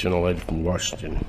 from Washington.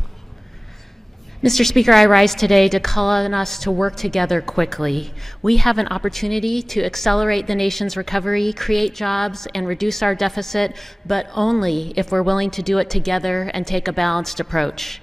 Mr. Speaker, I rise today to call on us to work together quickly. We have an opportunity to accelerate the nation's recovery, create jobs, and reduce our deficit, but only if we're willing to do it together and take a balanced approach.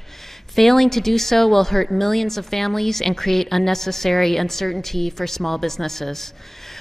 Failing to do so will hurt millions of families and create unnecessary uncertainty for small businesses.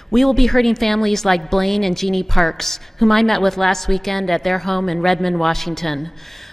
We will be hurting families like Blaine and Jeannie Parks, whom I met with last weekend at their home in Redmond, Washington.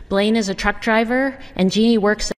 Blaine is a truck driver, and Jeannie works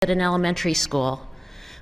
at an elementary school.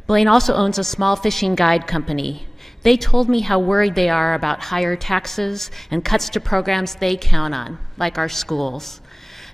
Blaine also owns a small fishing guide company. They told me how worried they are about higher taxes and cuts to programs they count on, like our schools.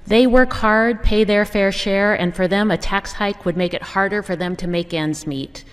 They work hard, pay their fair share, and for them, a tax hike would make it harder for them to make ends meet.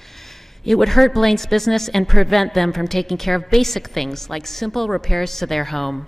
It would hurt Blaine's business and prevent them from taking care of basic things like simple repairs to their home.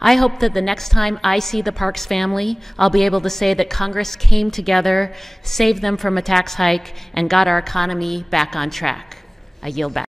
I hope that the next time I see the Parks family, I'll be able to say that Congress came together, saved them from a tax hike, and got our economy back on track. I yield back.